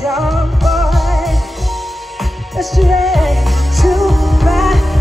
young boy. Straight to my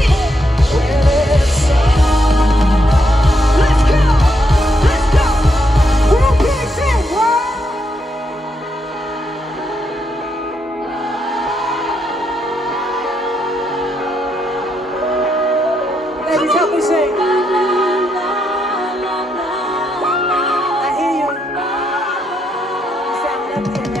Sound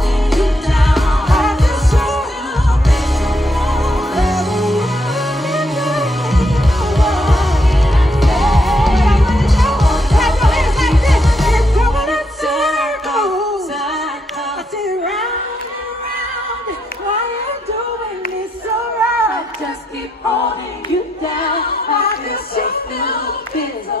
holding you down. I guess you still feels a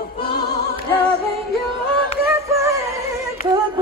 loving you this way. But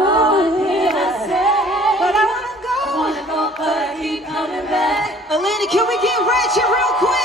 I say? But I wanna go. I wanna go, but I keep coming back. Elena, can we get ratchet real quick?